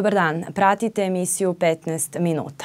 Dobar dan, pratite emisiju 15 minuta.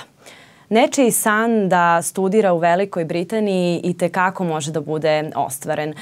Nečiji san da studira u Velikoj Britaniji i te kako može da bude ostvaren. E,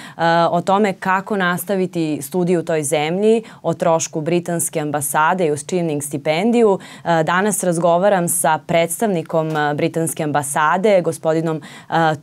o tome kako nastaviti studiju u toj zemlji, o trošku britanske ambasade i uz Chivning stipendiju. E, danas razgovaram sa predstavnikom e, britanske ambasade, gospodinom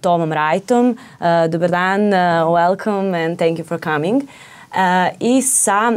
Tomom Wrightom. Dobar dan, welcome and thank you for coming. Uh, i sa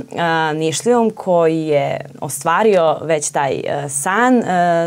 Nišlijom koji je ostvario već taj san.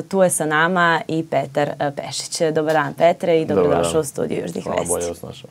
Tu je sa nama i Petar Pešić. Dobar dan Petre i dobrodošao u studiju Južnih Hvala, vesti. bolje vas našao.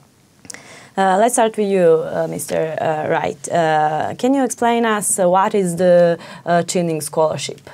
Uh, let's start with you, uh, Mr. Uh, Wright. Uh, can you explain us uh, what is the uh, Chinning Scholarship?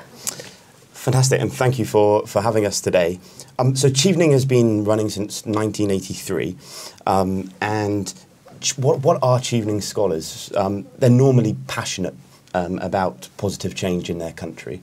Fantastic, and thank you for, for having us today. Um, so, Chevening has been running since 1983, um, and what, what are Chevening scholars? Um, they're normally passionate um, about positive change in their country.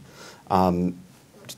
Um,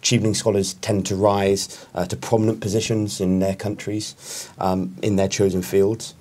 Chevening scholars tend to rise uh, to prominent positions in their countries, um, in their chosen fields.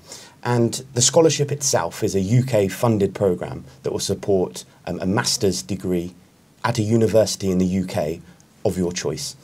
And the scholarship itself is a UK funded programme that will support um, a master's degree at a university in the UK of your choice.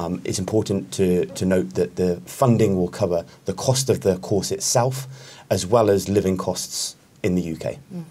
Um, it's important to, to note that the funding will cover the cost of the course itself as well as living costs in the UK. Mm.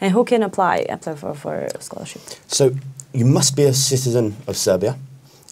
And who can apply apply for, for scholarship? So you must be a citizen of Serbia.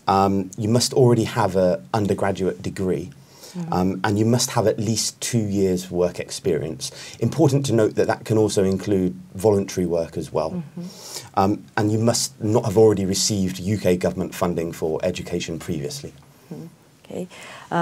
Um, you must already have an undergraduate degree. Mm -hmm. um, and you must have at least two years work experience. Important to note that that can also include voluntary work as well. Mm -hmm. um, and you must not have already received UK government funding for education previously. Mm -hmm. Okay. Uh,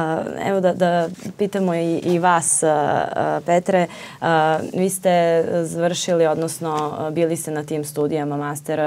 evo da, da pitamo i, i vas, uh, uh, Petre. Uh, vi ste završili, odnosno bili ste na tim studijama master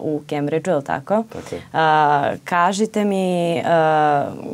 u Cambridgeu, je li tako? Tako je. Kažite mi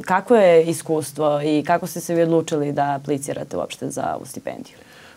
kako je iskustvo i kako ste se vi odlučili da aplicirate uopšte za ovu stipendiju?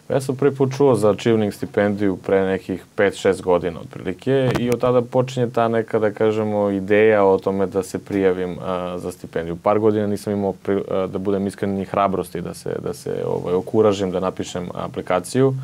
Ja sam prvi put čuo za Achieving stipendiju pre nekih 5-6 godina otprilike i od tada počinje ta neka, da kažemo, ideja o tome da se prijavim uh, za stipendiju. Par godina nisam imao, pri, uh, da budem iskren, ni hrabrosti da se, da se ovaj, okuražim da napišem aplikaciju. Uh,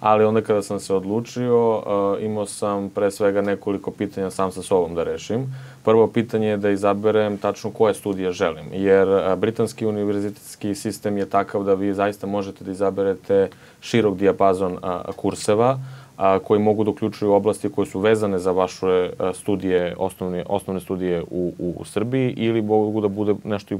ali onda kada sam se odlučio, uh, imao sam pre svega nekoliko pitanja sam sa sobom da rešim. Prvo pitanje je da izaberem tačno koje studije želim, jer uh, britanski univerzitetski sistem je takav da vi zaista možete da izaberete širok dijapazon uh, kurseva, a, koji mogu da uključuju oblasti koje su vezane za vaše studije, osnovne, osnovne studije u, u, u Srbiji ili mogu da bude nešto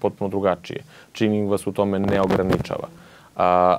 potpuno drugačije. Čini vas u tome ne ograničava. A,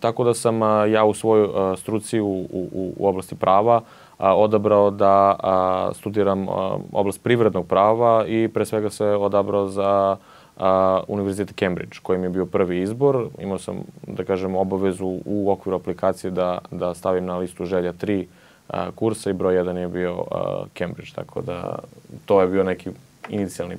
tako da sam a, ja u svojoj struci u, u, u oblasti prava a, odabrao da a, studiram a, oblast privrednog prava i pre svega se odabrao za a, Univerzitet Cambridge, koji mi je bio prvi izbor. Imao sam, da kažem, obavezu u okviru aplikacije da, da stavim na listu želja tri a, kursa i broj jedan je bio a, Cambridge, tako da to je bio neki inicijalni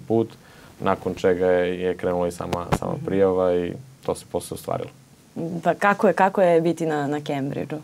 put, nakon čega je, je krenula i sama, sama prijava i to se posle ostvarilo. Pa kako je, kako je biti na, na Cambridgeu?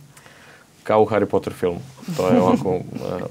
Kao u Harry Potter filmu. To je ovako uh,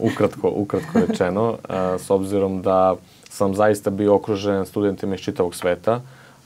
ukratko, ukratko rečeno. Uh, s obzirom da sam zaista bio okružen studentima iz čitavog sveta,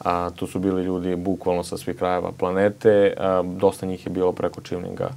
a tu su bili ljudi bukvalno sa svih krajeva planete, a, dosta njih je bilo preko Čivninga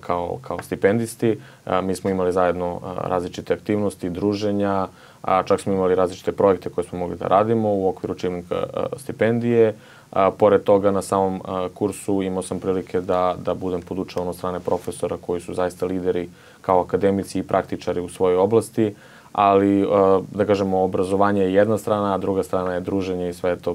kao, kao stipendisti. Mi smo imali zajedno različite aktivnosti, druženja, a čak smo imali različite projekte koje smo mogli da radimo u okviru Čivninga stipendije. A, pored toga, na samom a, kursu imao sam prilike da, da budem podučavan od strane profesora koji su zaista lideri kao akademici i praktičari u svojoj oblasti, ali, a, da kažemo, obrazovanje je jedna strana, a druga strana je druženje i sve je to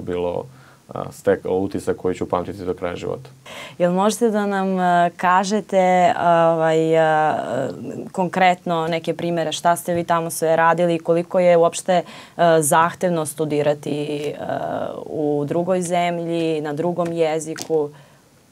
bilo stekao utisak koji ću pamtiti do kraja života. Jel možete da nam kažete ovaj, konkretno neke primere šta ste vi tamo sve radili i koliko je uopšte zahtevno studirati u drugoj zemlji, na drugom jeziku?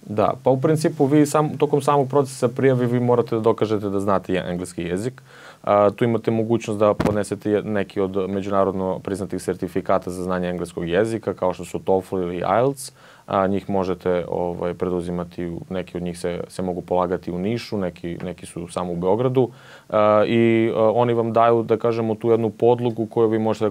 Da, pa u principu vi sam, tokom samog procesa prijave vi morate da dokažete da znate engleski jezik. A, tu imate mogućnost da podnesete neki od međunarodno priznatih sertifikata za znanje engleskog jezika, kao što su TOEFL ili IELTS. A, njih možete ovaj, preduzimati, neki od njih se, se mogu polagati u Nišu, neki, neki su samo u Beogradu. A, I a, oni vam daju, da kažemo, tu jednu podlogu koju vi možete da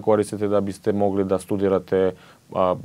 koristite da biste mogli da studirate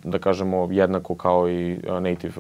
da kažemo, jednako kao i native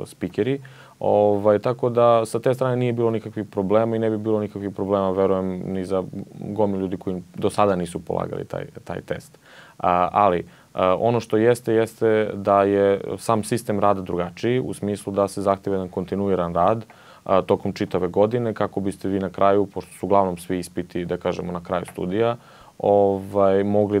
speakeri. Ovaj, tako da sa te strane nije bilo nikakvih problema i ne bi bilo nikakvih problema, verujem, ni za gomilu ljudi koji do sada nisu polagali taj, taj test. A, ali, a, ono što jeste, jeste da je sam sistem rada drugačiji, u smislu da se zahteva jedan kontinuiran rad, a, tokom čitave godine, kako biste vi na kraju, pošto su uglavnom svi ispiti, da kažemo, na kraju studija, ovaj, mogli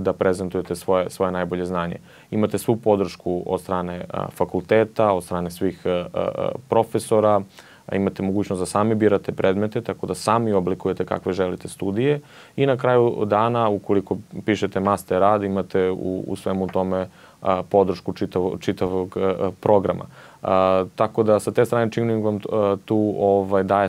da prezentujete svoje, svoje najbolje znanje. Imate svu podršku od strane a, fakulteta, od strane svih a, a, profesora, a imate mogućnost da sami birate predmete, tako da sami oblikujete kakve želite studije i na kraju dana, ukoliko pišete master rad, imate u, u svemu tome a, podršku čitavog, čitavog a, programa. A, tako da sa te strane Chimning vam tu ovaj, daje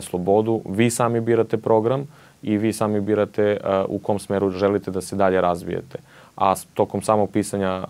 slobodu, vi sami birate program, i vi sami birate u kom smeru želite da se dalje razvijete. A tokom samog pisanja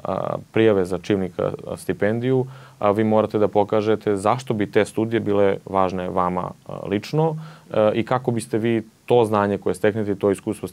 prijave za čivnika stipendiju, vi morate da pokažete zašto bi te studije bile važne vama lično i kako biste vi to znanje koje steknete to iskustvo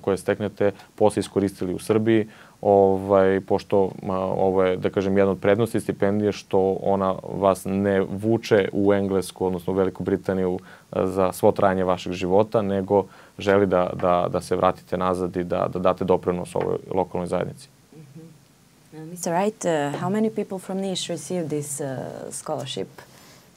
koje steknete posle iskoristili u Srbiji, ovaj, pošto a, ovo je, da kažem, jedna od prednosti stipendije što ona vas ne vuče u Englesku, odnosno u Veliku Britaniju a, za svo trajanje vašeg života, nego želi da, da, da se vratite nazad i da, da date doprinos ovoj lokalnoj zajednici. Mm -hmm. uh, Mr. Wright, uh, how many people from Niš received this uh, scholarship?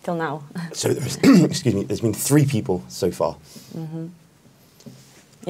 till now? so, excuse me, there's been three people so far. Mm -hmm.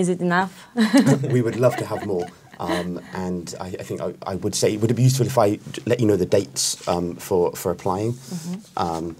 Is it enough? we would love to have more. Um, and I, I think I, I, would say, it would it be useful if I let you know the dates um, for, for applying? Mm -hmm. um,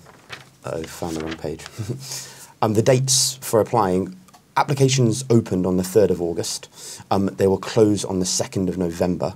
I found the wrong page. Um, the dates for applying, applications opened on the 3rd of August. Um, they will close on the 2nd of November.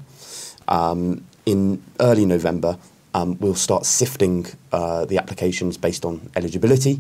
Um, in early November, um, we'll start sifting uh, the applications based on eligibility.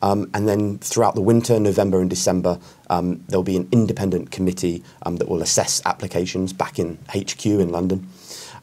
Um, and then throughout the winter, November and December, um, there'll be an independent committee um, that will assess applications back in HQ in London.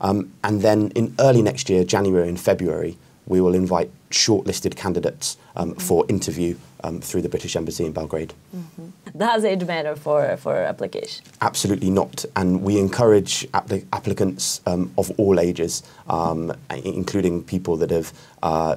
Um, and then in early next year, January and February, we will invite shortlisted candidates um, for interview um, through the British Embassy in Belgrade. Mm-hmm. Does age matter for, for application? Absolutely not. And we encourage applic- applicants um, of all ages, um, including people that have. Uh,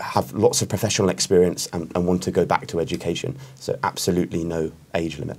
have lots of professional experience and, and want to go back to education. So, absolutely no age limit.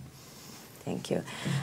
Thank you.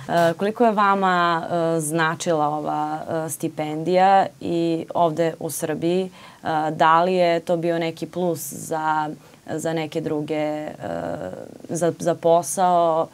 Uh, koliko je vama uh, značila ova uh, stipendija i ovde u Srbiji? Uh, da li je to bio neki plus za za neke druge, uh, za, za posao.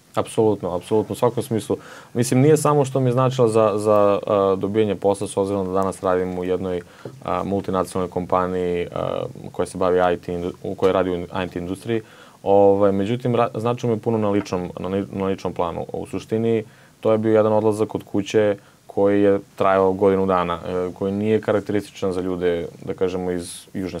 Apsolutno, apsolutno, u svakom smislu. Mislim, nije samo što mi je značilo za, za uh, dobijanje posla, s obzirom da danas radim u jednoj uh, multinacionalnoj kompaniji uh, koja se bavi IT, u kojoj radi u IT industriji, ovaj, međutim, značilo mi puno na ličnom, na, na ličnom planu. U suštini, to je bio jedan odlazak od kuće koji je trajao godinu dana, koji nije karakterističan za ljude, da kažemo, iz Južne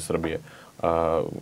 Srbije.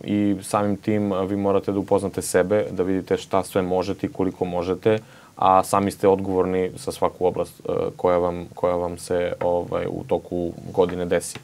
I samim tim vi morate da upoznate sebe, da vidite šta sve možete i koliko možete, a sami ste odgovorni za svaku oblast koja vam, koja vam se ovaj, u toku godine desi.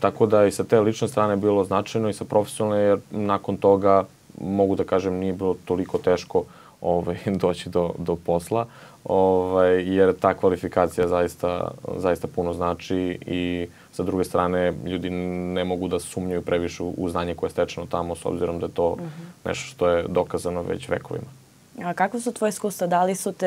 Tako da i sa te lične strane bilo značajno i sa profesionalne, jer nakon toga mogu da kažem nije bilo toliko teško ovaj, doći do, do posla, ovaj, jer ta kvalifikacija zaista, zaista puno znači i sa druge strane ljudi ne mogu da sumnjaju previše u znanje koje je stečeno tamo s obzirom da je to uh mhm. -huh. nešto što je dokazano već vekovima. A kako su tvoje iskustva? Da li su te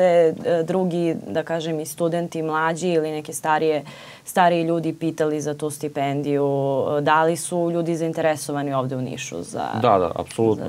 e, drugi, da kažem, i studenti mlađi ili neke starije, stariji ljudi pitali za tu stipendiju? Da li su ljudi zainteresovani ovde u Nišu za Da, da, apsolutno.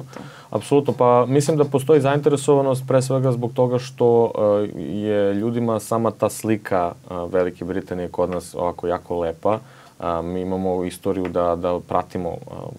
Apsolutno, pa mislim da postoji zainteresovanost pre svega zbog toga što uh, je ljudima sama ta slika uh, Velike Britanije kod nas ovako jako lepa. Uh, mi imamo istoriju da, da pratimo uh,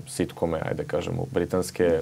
sitkome, ajde kažemo, britanske,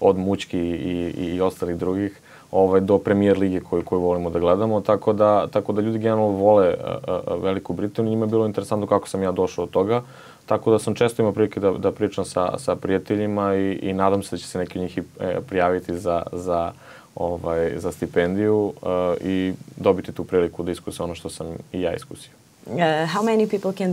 od Mučki i, i, i ostalih drugih ovaj, do premijer lige koju, koju volimo da gledamo, tako da, tako da ljudi generalno vole a, a, Veliku Britaniju. Njima je bilo interesantno kako sam ja došao od toga, tako da sam često imao prilike da, da pričam sa, sa prijateljima i, i nadam se da će se neki od njih e, prijaviti za, za, ovaj, za stipendiju a, i dobiti tu priliku da iskuse ono što sam i ja iskusio. Uh, how many people can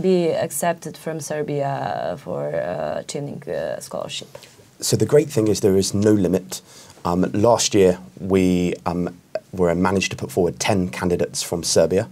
be accepted from Serbia for uh, Chilling uh, scholarship? So the great thing is there is no limit. Um, last year we um, were managed to put forward 10 candidates from Serbia.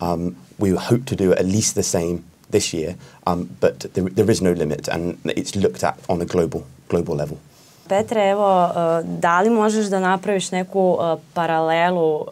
Um, we hope to do at least the same this year, um, but there, there is no limit and it's looked at on a global, global level. Petre, evo, uh, da li možeš da napraviš neku uh, paralelu uh,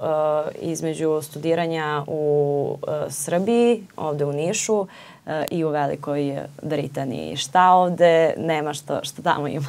između studiranja u Srbiji, ovde u Nišu, i u Velikoj Britaniji? Šta ovde nema što, što tamo ima?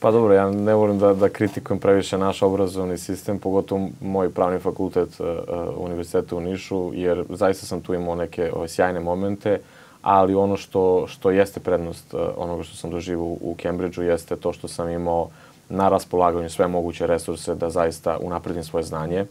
Pa dobro, ja ne volim da, da kritikujem previše naš obrazovni sistem, pogotovo moj pravni fakultet uh, Univerziteta u Nišu, jer zaista sam tu imao neke ove, sjajne momente, ali ono što, što jeste prednost uh, onoga što sam doživao u Cambridgeu jeste to što sam imao na raspolaganju sve moguće resurse da zaista unapredim svoje znanje,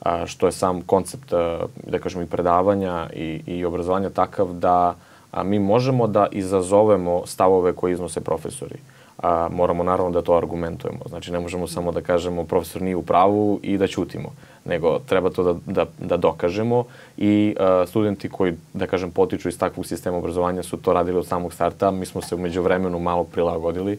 uh, što je sam koncept, uh, da kažem, i predavanja i, i obrazovanja takav da a, mi možemo da izazovemo stavove koje iznose profesori. Uh, a, moramo naravno da to argumentujemo. Znači ne možemo samo da kažemo profesor nije u pravu i da ćutimo, nego treba to da, da, da dokažemo i a, studenti koji, da kažem, potiču iz takvog sistema obrazovanja su to radili od samog starta. Mi smo se umeđu vremenu malo prilagodili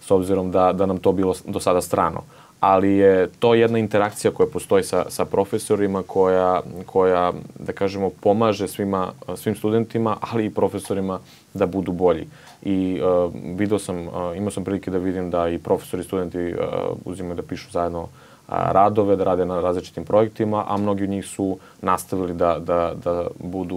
s obzirom da, da nam to bilo do sada strano ali je to jedna interakcija koja postoji sa, sa profesorima koja, koja, da kažemo, pomaže svima, svim studentima, ali i profesorima da budu bolji. I uh, video sam, uh, imao sam prilike da vidim da i profesori i studenti uh, uzimaju da pišu zajedno radove, da rade na različitim projektima, a mnogi od njih su nastavili da, da, da budu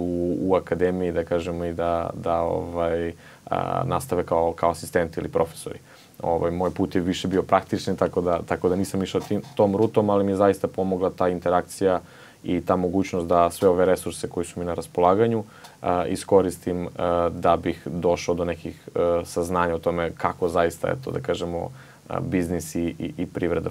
u, u akademiji, da kažemo, i da, da ovaj, uh, nastave kao, kao asistenti ili profesori. Uh, Ovaj, moj put je više bio praktični, tako da, tako da nisam išao tim, tom rutom, ali mi je zaista pomogla ta interakcija i ta mogućnost da sve ove resurse koji su mi na raspolaganju a, iskoristim a, da bih došao do nekih a, saznanja o tome kako zaista, eto, da kažemo, a, biznis i, i, i privreda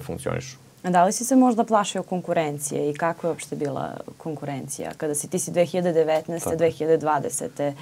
funkcionišu. A da li si se možda plašio konkurencije i kako je uopšte bila konkurencija? Kada si ti si 2019. Tako. 2020.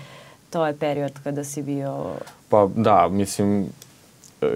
To je period kada si bio... Pa da, mislim,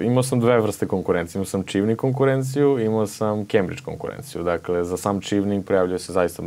imao sam dve vrste konkurencije. Imao sam Čivni konkurenciju, imao sam Cambridge konkurenciju. Dakle, za sam Čivnik prijavljuje se zaista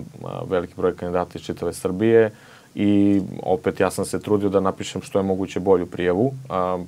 veliki broj kandidata iz čitave Srbije i opet ja sam se trudio da napišem što je moguće bolju prijavu. A,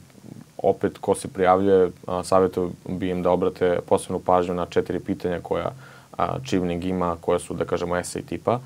opet, ko se prijavljuje, savjetujem bi im da obrate posebnu pažnju na četiri pitanja koja a, Čivnik ima, koja su, da kažemo, esej tipa.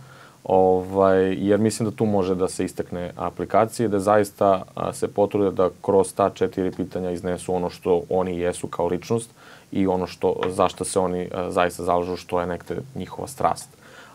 Ovaj, jer mislim da tu može da se istakne aplikacije, da zaista a, se potrude da kroz ta četiri pitanja iznesu ono što oni jesu kao ličnost i ono što, zašto se oni a, zaista zalažu, što je nekde njihova strast.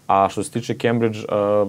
A što se tiče Cambridge, a,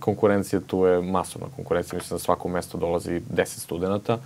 konkurencija tu je masovna konkurencija, mislim da svako mesto dolazi 10 studenta,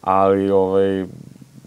ali ovaj,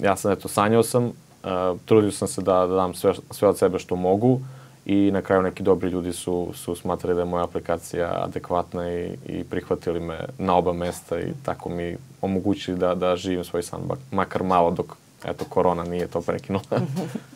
ja sam eto sanjao sam, a, trudio sam se da, da dam sve, sve od sebe što mogu, и на крај неки добри луѓе су, су сматрали дека моја апликација адекватна и, и прихватиле ме на оба места и тако ми омогучи да, да живеам свој сан, макар мало док ето корона не е тоа прекинула.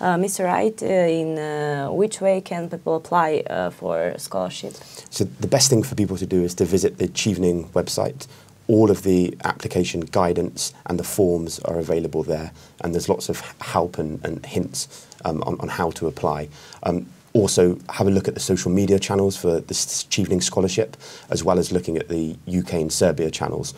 Uh, Mr. Wright, uh, in uh, which way can people apply for scholarship? So the best thing for people to do is to visit the Chevening website, All of the application guidance and the forms are available there, and there's lots of help and, and hints um, on, on, how to apply. Um, also, have a look at the social media channels for the Chevening Scholarship, as well as looking at the UK and Serbia channels,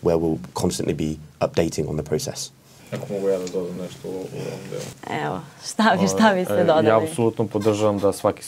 where we'll constantly be updating on the process. Ako mogu ja da dodam nešto u, u ovom delu. Evo, šta, vi, šta biste dodali? Ja apsolutno podržavam da svaki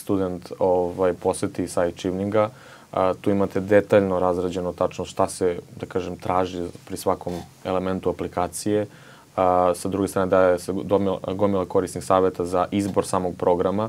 A, tu imate detaljno razrađeno tačno šta se, da kažem, traži pri svakom elementu aplikacije. A, sa druge strane daje se gomila, gomila korisnih saveta za izbor samog programa.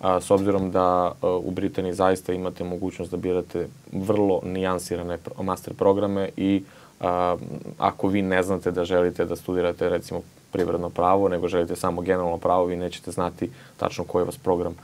A, s obzirom da a, u Britaniji zaista imate mogućnost da birate vrlo nijansirane master programe i a, ako vi ne znate da želite da studirate recimo privredno pravo, nego želite samo generalno pravo, vi nećete znati tačno koji vas program,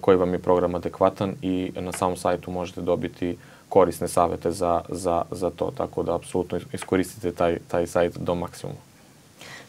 koji vam je program adekvatan i na samom sajtu možete dobiti korisne savete za, za, za to, tako da apsolutno iskoristite taj, taj sajt do maksimuma.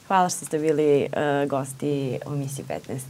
Hvala što ste bili uh, gosti u emisiji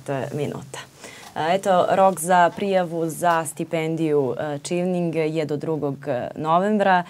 15 minuta. Uh, eto, rok za prijavu za stipendiju Chivning je do 2. novembra,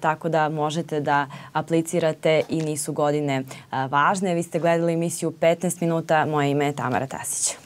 tako da možete da aplicirate i nisu godine važne. Vi ste gledali emisiju 15 minuta, moje ime je Tamara Tasić.